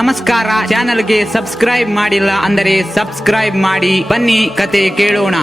ನಮಸ್ಕಾರ. ಚಾನಲ್ಗೆ ಸಬ್ಸ್ಕ್ರೈಬ್ ಮಾಡಿಲ್ಲ ಅಂದರೆ ಸಬ್ಸ್ಕ್ರೈಬ್ ಮಾಡಿ. ಬನ್ನಿ, ಕತೆ ಕೇಳೋಣ.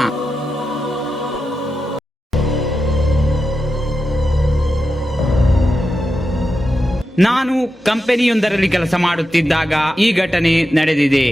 ನಾನು ಕಂಪನಿಯೊಂದರಲ್ಲಿ ಕೆಲಸ ಮಾಡುತ್ತಿದ್ದಾಗ ಈ ಘಟನೆ ನಡೆದಿದೆ.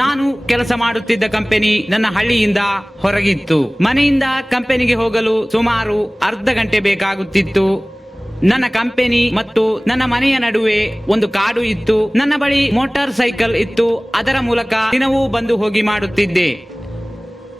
ನಾನು ಕೆಲಸ ಮಾಡುತ್ತಿದ್ದ ಕಂಪನಿ ನನ್ನ ಹಳ್ಳಿಯಿಂದ ಹೊರಗಿತ್ತು. ಮನೆಯಿಂದ ಕಂಪನಿಗೆ ಹೋಗಲು ಸುಮಾರು ಅರ್ಧ ಗಂಟೆ ಬೇಕಾಗುತ್ತಿತ್ತು. ನನ್ನ ಕಂಪನಿ ಮತ್ತು ನನ್ನ ಮನೆಯ ನಡುವೆ ಒಂದು ಕಾಡು ಇತ್ತು. ನನ್ನ ಬಳಿ ಮೋಟಾರ್ ಸೈಕಲ್ ಇತ್ತು. ಅದರ ಮೂಲಕ ದಿನವೂ ಬಂದು ಹೋಗಿ ಮಾಡುತ್ತಿದ್ದೆ.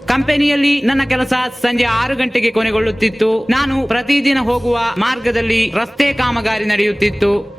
ಕಂಪನಿಯಲ್ಲಿ ನನ್ನ ಕೆಲಸ ಸಂಜೆ ಆರು ಗಂಟೆಗೆ ಕೊನೆಗೊಳ್ಳುತ್ತಿತ್ತು. ನಾನು ಪ್ರತಿದಿನ ಹೋಗುವ ಮಾರ್ಗದಲ್ಲಿ ರಸ್ತೆ ಕಾಮಗಾರಿ ನಡೆಯುತ್ತಿತ್ತು.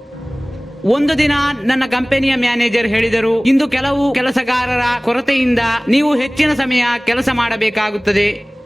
ಒಂದು ದಿನ ನನ್ನ ಕಂಪನಿಯ ಮ್ಯಾನೇಜರ್ ಹೇಳಿದರು, ಇಂದು ಕೆಲವು ಕೆಲಸಗಾರರ ಕೊರತೆಯಿಂದ ನೀವು ಹೆಚ್ಚಿನ ಸಮಯ ಕೆಲಸ ಮಾಡಬೇಕಾಗುತ್ತದೆ.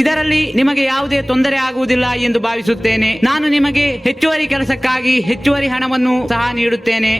ಇದರಲ್ಲಿ ನಿಮಗೆ ಯಾವುದೇ ತೊಂದರೆ ಆಗುವುದಿಲ್ಲ ಎಂದು ಭಾವಿಸುತ್ತೇನೆ. ನಾನು ನಿಮಗೆ ಹೆಚ್ಚುವರಿ ಕೆಲಸಕ್ಕಾಗಿ ಹೆಚ್ಚುವರಿ ಹಣವನ್ನು ಸಹ ನೀಡುತ್ತೇನೆ.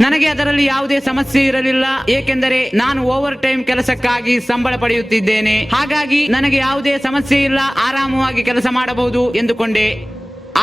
ನನಗೆ ಅದರಲ್ಲಿ ಯಾವುದೇ ಸಮಸ್ಯೆ ಇರಲಿಲ್ಲ, ಏಕೆಂದರೆ ನಾನು ಓವರ್ ಟೈಮ್ ಕೆಲಸಕ್ಕಾಗಿ ಸಂಬಳ ಪಡೆಯುತ್ತಿದ್ದೇನೆ. ಹಾಗಾಗಿ ನನಗೆ ಯಾವುದೇ ಸಮಸ್ಯೆ ಇಲ್ಲ, ಆರಾಮವಾಗಿ ಕೆಲಸ ಮಾಡಬಹುದು ಎಂದುಕೊಂಡೆ.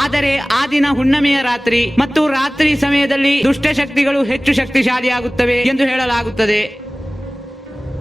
ಆದರೆ ಆ ದಿನ ಹುಣ್ಣಮೆಯ ರಾತ್ರಿ ಮತ್ತು ರಾತ್ರಿ ಸಮಯದಲ್ಲಿ ದುಷ್ಟಶಕ್ತಿಗಳು ಹೆಚ್ಚು ಶಕ್ತಿಶಾಲಿಯಾಗುತ್ತವೆ ಎಂದು ಹೇಳಲಾಗುತ್ತದೆ.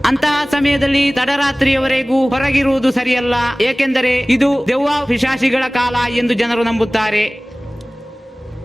ಅಂತಹ ಸಮಯದಲ್ಲಿ ತಡರಾತ್ರಿಯವರೆಗೂ ಹೊರಗಿರುವುದು ಸರಿಯಲ್ಲ. ಏಕೆಂದರೆ ಇದು ದೆವ್ವ ಪಿಶಾಚಿಗಳ ಕಾಲ ಎಂದು ಜನರು ನಂಬುತ್ತಾರೆ.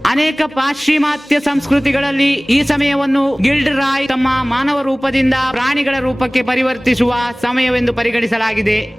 ಅನೇಕ ಪಾಶ್ಚಿಮಾತ್ಯ ಸಂಸ್ಕೃತಿಗಳಲ್ಲಿ ಈ ಸಮಯವನ್ನು ಗಿಲ್ಡ್ ರಾಯ್ ತಮ್ಮ ಮಾನವ ರೂಪದಿಂದ ಪ್ರಾಣಿಗಳ ರೂಪಕ್ಕೆ ಪರಿವರ್ತಿಸುವ ಸಮಯವೆಂದು ಪರಿಗಣಿಸಲಾಗಿದೆ.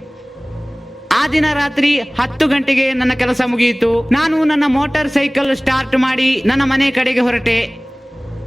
ಆ ದಿನ ರಾತ್ರಿ ಹತ್ತು ಗಂಟೆಗೆ ನನ್ನ ಕೆಲಸ ಮುಗಿಯಿತು. ನಾನು ನನ್ನ ಮೋಟಾರ್ ಸೈಕಲ್ ಸ್ಟಾರ್ಟ್ ಮಾಡಿ ನನ್ನ ಮನೆ ಕಡೆಗೆ ಹೊರಟೆ.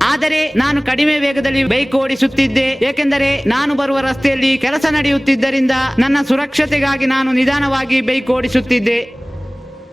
ಆದರೆ ನಾನು ಕಡಿಮೆ ವೇಗದಲ್ಲಿ ಬೈಕ್ ಓಡಿಸುತ್ತಿದ್ದೆ. ಏಕೆಂದರೆ ನಾನು ಬರುವ ರಸ್ತೆಯಲ್ಲಿ ಕೆಲಸ ನಡೆಯುತ್ತಿದ್ದರಿಂದ ನನ್ನ ಸುರಕ್ಷತೆಗಾಗಿ ನಾನು ನಿಧಾನವಾಗಿ ಬೈಕ್ ಓಡಿಸುತ್ತಿದ್ದೆ.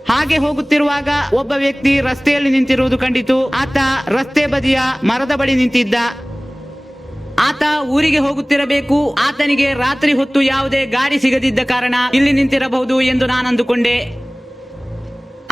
ಹಾಗೆ ಹೋಗುತ್ತಿರುವಾಗ ಒಬ್ಬ ವ್ಯಕ್ತಿ ರಸ್ತೆಯಲ್ಲಿ ನಿಂತಿರುವುದು ಕಂಡಿತು. ಆತ ರಸ್ತೆ ಬದಿಯ ಮರದ ಬಳಿ ನಿಂತಿದ್ದ. ಆತ ಊರಿಗೆ ಹೋಗುತ್ತಿರಬೇಕು. ಆತನಿಗೆ ರಾತ್ರಿ ಹೊತ್ತು ಯಾವುದೇ ಗಾಡಿ ಸಿಗದಿದ್ದ ಕಾರಣ ಇಲ್ಲಿ ನಿಂತಿರಬಹುದು ಎಂದು ನಾನು ಅಂದುಕೊಂಡೆ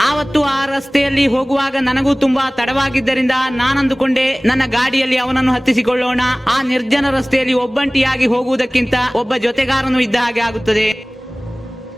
ಆವತ್ತು ಆ ರಸ್ತೆಯಲ್ಲಿ ಹೋಗುವಾಗ ನನಗೂ ತುಂಬಾ ತಡವಾಗಿದ್ದರಿಂದ ನಾನಂದುಕೊಂಡೆ ನನ್ನ ಗಾಡಿಯಲ್ಲಿ ಅವನನ್ನು ಹತ್ತಿಸಿಕೊಳ್ಳೋಣ. ಆ ನಿರ್ಜನ ರಸ್ತೆಯಲ್ಲಿ ಒಬ್ಬಂಟಿಯಾಗಿ ಹೋಗುವುದಕ್ಕಿಂತ ಒಬ್ಬ ಜೊತೆಗಾರನು ಇದ್ದ ಹಾಗೆ ಆಗುತ್ತದೆ.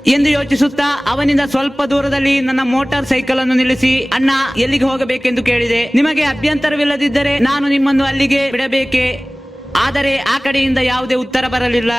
ಎಂದು ಯೋಚಿಸುತ್ತಾ ಅವನಿಂದ ಸ್ವಲ್ಪ ದೂರದಲ್ಲಿ ನನ್ನ ಮೋಟಾರ್ ಸೈಕಲ್ ಅನ್ನು ನಿಲ್ಲಿಸಿ, ಅಣ್ಣ, ಎಲ್ಲಿಗೆ ಹೋಗಬೇಕೆಂದು ಕೇಳಿದೆ. ನಿಮಗೆ ಅಭ್ಯಂತರವಿಲ್ಲದಿದ್ದರೆ ನಾನು ನಿಮ್ಮನ್ನು ಅಲ್ಲಿಗೆ ಬಿಡಬೇಕೆ? ಆದರೆ ಆ ಕಡೆಯಿಂದ ಯಾವುದೇ ಉತ್ತರ ಬರಲಿಲ್ಲ.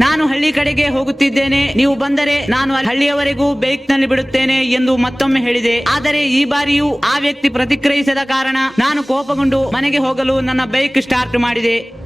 ನಾನು ಹಳ್ಳಿ ಕಡೆಗೆ ಹೋಗುತ್ತಿದ್ದೇನೆ. ನೀವು ಬಂದರೆ ನಾನು ಹಳ್ಳಿಯವರೆಗೂ ಬೈಕ್ನಲ್ಲಿ ಬಿಡುತ್ತೇನೆ ಎಂದು ಮತ್ತೊಮ್ಮೆ ಹೇಳಿದೆ. ಆದರೆ ಈ ಬಾರಿಯೂ ಆ ವ್ಯಕ್ತಿ ಪ್ರತಿಕ್ರಿಯಿಸದ ಕಾರಣ ನಾನು ಕೋಪಗೊಂಡು ಮನೆಗೆ ಹೋಗಲು ನನ್ನ ಬೈಕ್ ಸ್ಟಾರ್ಟ್ ಮಾಡಿದೆ.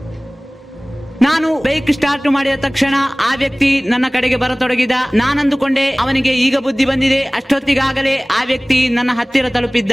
ನಾನು ಬೈಕ್ ಸ್ಟಾರ್ಟ್ ಮಾಡಿದ ತಕ್ಷಣ ಆ ವ್ಯಕ್ತಿ ನನ್ನ ಕಡೆಗೆ ಬರತೊಡಗಿದ. ನಾನಂದುಕೊಂಡೆ ಅವನಿಗೆ ಈಗ ಬುದ್ಧಿ ಬಂದಿದೆ. ಅಷ್ಟೊತ್ತಿಗಾಗಲೇ ಆ ವ್ಯಕ್ತಿ ನನ್ನ ಹತ್ತಿರ ತಲುಪಿದ್ದ.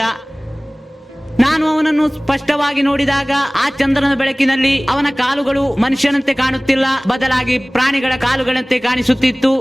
ನಾನು ಅವನನ್ನು ಸ್ಪಷ್ಟವಾಗಿ ನೋಡಿದಾಗ ಆ ಚಂದ್ರನ ಬೆಳಕಿನಲ್ಲಿ ಅವನ ಕಾಲುಗಳು ಮನುಷ್ಯನಂತೆ ಕಾಣುತ್ತಿಲ್ಲ, ಬದಲಾಗಿ ಪ್ರಾಣಿಗಳ ಕಾಲುಗಳಂತೆ ಕಾಣಿಸುತ್ತಿತ್ತು.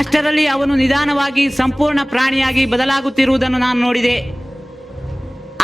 ಅಷ್ಟರಲ್ಲಿ ಅವನು ನಿಧಾನವಾಗಿ ಸಂಪೂರ್ಣ ಪ್ರಾಣಿಯಾಗಿ ಬದಲಾಗುತ್ತಿರುವುದನ್ನು ನಾನು ನೋಡಿದೆ.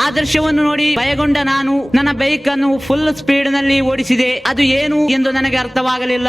ಆ ದೃಶ್ಯವನ್ನು ನೋಡಿ ಭಯಗೊಂಡ ನಾನು ನನ್ನ ಬೈಕ್ ಅನ್ನು ಫುಲ್ ಸ್ಪೀಡ್ನಲ್ಲಿ ಓಡಿಸಿದೆ. ಅದು ಏನು ಎಂದು ನನಗೆ ಅರ್ಥವಾಗಲಿಲ್ಲ.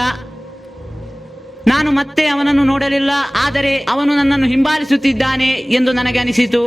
ನಾನು ಮತ್ತೆ ಅವನನ್ನು ನೋಡಲಿಲ್ಲ, ಆದರೆ ಅವನು ನನ್ನನ್ನು ಹಿಂಬಾಲಿಸುತ್ತಿದ್ದಾನೆ ಎಂದು ನನಗೆ ಅನಿಸಿತು.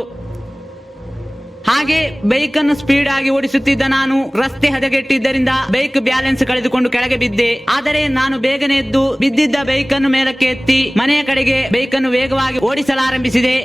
ಹಾಗೆ ಬೈಕ್ ಅನ್ನು ಸ್ಪೀಡ್ ಆಗಿ ಓಡಿಸುತ್ತಿದ್ದ ನಾನು ರಸ್ತೆ ಹದಗೆಟ್ಟಿದ್ದರಿಂದ ಬೈಕ್ ಬ್ಯಾಲೆನ್ಸ್ ಕಳೆದುಕೊಂಡು ಕೆಳಗೆ ಬಿದ್ದೆ. ಆದರೆ ನಾನು ಬೇಗನೆ ಎದ್ದು ಬಿದ್ದಿದ್ದ ಬೈಕ್ ಅನ್ನು ಮೇಲಕ್ಕೆ ಎತ್ತಿ ಮನೆಯ ಕಡೆಗೆ ಬೈಕ್ ಅನ್ನು ವೇಗವಾಗಿ ಓಡಿಸಲಾರಂಭಿಸಿದೆ.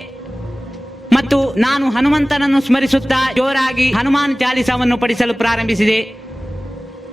ಮತ್ತು ನಾನು ಹನುಮಂತನನ್ನು ಸ್ಮರಿಸುತ್ತಾ ಜೋರಾಗಿ ಹನುಮಾನ್ ಚಾಲಿಸವನ್ನು ಪಡಿಸಲು ಪ್ರಾರಂಭಿಸಿದೆ.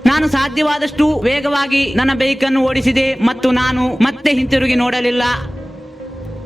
ನಾನು ಸಾಧ್ಯವಾದಷ್ಟು ವೇಗವಾಗಿ ನನ್ನ ಬೈಕ್ ಅನ್ನು ಓಡಿಸಿದೆ ಮತ್ತು ನಾನು ಮತ್ತೆ ಹಿಂತಿರುಗಿ ನೋಡಲಿಲ್ಲ.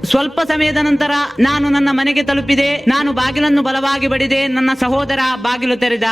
ಸ್ವಲ್ಪ ಸಮಯದ ನಂತರ ನಾನು ನನ್ನ ಮನೆಗೆ ತಲುಪಿದೆ. ನಾನು ಬಾಗಿಲನ್ನು ಬಲವಾಗಿ ಬಡಿದೆ. ನನ್ನ ಸಹೋದರ ಬಾಗಿಲು ತೆರೆದ.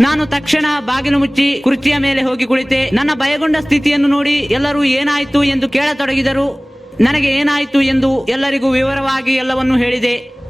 ನಾನು ತಕ್ಷಣ ಬಾಗಿಲು ಮುಚ್ಚಿ ಕುರ್ಚಿಯ ಮೇಲೆ ಹೋಗಿ ಕುಳಿತೆ. ನನ್ನ ಭಯಗೊಂಡ ಸ್ಥಿತಿಯನ್ನು ನೋಡಿ ಎಲ್ಲರೂ ಏನಾಯಿತು ಎಂದು ಕೇಳತೊಡಗಿದರು. ನನಗೆ ಏನಾಯಿತು ಎಂದು ಎಲ್ಲರಿಗೂ ವಿವರವಾಗಿ ಎಲ್ಲವನ್ನೂ ಹೇಳಿದೆ.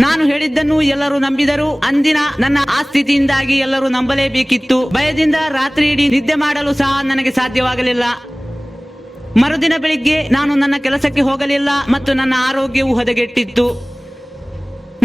ನಾನು ಹೇಳಿದ್ದನ್ನು ಎಲ್ಲರೂ ನಂಬಿದರು. ಅಂದಿನ ನನ್ನ ಆ ಸ್ಥಿತಿಯಿಂದಾಗಿ ಎಲ್ಲರೂ ನಂಬಲೇಬೇಕಿತ್ತು. ಭಯದಿಂದ ರಾತ್ರಿ ಇಡೀ ನಿದ್ದೆ ಮಾಡಲು ಸಹ ನನಗೆ ಸಾಧ್ಯವಾಗಲಿಲ್ಲ. ಮರುದಿನ ಬೆಳಿಗ್ಗೆ ನಾನು ನನ್ನ ಕೆಲಸಕ್ಕೆ ಹೋಗಲಿಲ್ಲ ಮತ್ತು ನನ್ನ ಆರೋಗ್ಯವು ಹದಗೆಟ್ಟಿತ್ತು.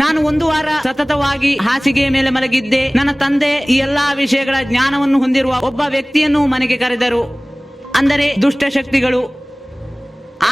ನಾನು ಒಂದು ವಾರ ಸತತವಾಗಿ ಹಾಸಿಗೆಯ ಮೇಲೆ ಮಲಗಿದ್ದೆ. ನನ್ನ ತಂದೆ ಈ ಎಲ್ಲಾ ವಿಷಯಗಳ ಜ್ಞಾನವನ್ನು ಹೊಂದಿರುವ ಒಬ್ಬ ವ್ಯಕ್ತಿಯನ್ನು ಮನೆಗೆ ಕರೆದರು. ಅಂದರೆ ದುಷ್ಟಶಕ್ತಿಗಳು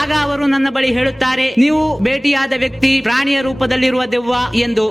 ಆಗ ಅವರು ನನ್ನ ಬಳಿ ಹೇಳುತ್ತಾರೆ, ನೀವು ಭೇಟಿಯಾದ ವ್ಯಕ್ತಿ ಪ್ರಾಣಿಯ ರೂಪದಲ್ಲಿರುವ ದೆವ್ವ ಎಂದು.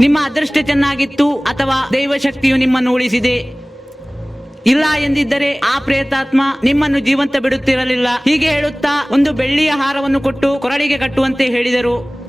ನಿಮ್ಮ ಅದೃಷ್ಟ ಚೆನ್ನಾಗಿತ್ತು ಅಥವಾ ದೈವಶಕ್ತಿಯು ನಿಮ್ಮನ್ನು ಉಳಿಸಿದೆ? ಇಲ್ಲ ಎಂದಿದ್ದರೆ ಆ ಪ್ರೇತಾತ್ಮ ನಿಮ್ಮನ್ನು ಜೀವಂತ ಬಿಡುತ್ತಿರಲಿಲ್ಲ. ಹೀಗೆ ಹೇಳುತ್ತಾ ಒಂದು ಬೆಳ್ಳಿಯ ಹಾರವನ್ನು ಕೊಟ್ಟು ಕೊರಳಿಗೆ ಕಟ್ಟುವಂತೆ ಹೇಳಿದರು.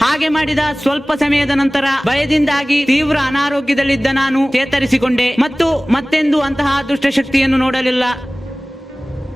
ಹಾಗೆ ಮಾಡಿದ ಸ್ವಲ್ಪ ಸಮಯದ ನಂತರ ಭಯದಿಂದಾಗಿ ತೀವ್ರ ಅನಾರೋಗ್ಯದಲ್ಲಿದ್ದ ನಾನು ಚೇತರಿಸಿಕೊಂಡೆ ಮತ್ತು ಮತ್ತೆಂದು ಅಂತಹ ದುಷ್ಟಶಕ್ತಿಯನ್ನು ನೋಡಲಿಲ್ಲ.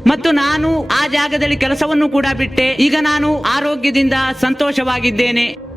ಮತ್ತು ನಾನು ಆ ಜಾಗದಲ್ಲಿ ಕೆಲಸವನ್ನು ಕೂಡ ಬಿಟ್ಟೆ. ಈಗ ನಾನು ಆರೋಗ್ಯದಿಂದ ಸಂತೋಷವಾಗಿದ್ದೇನೆ.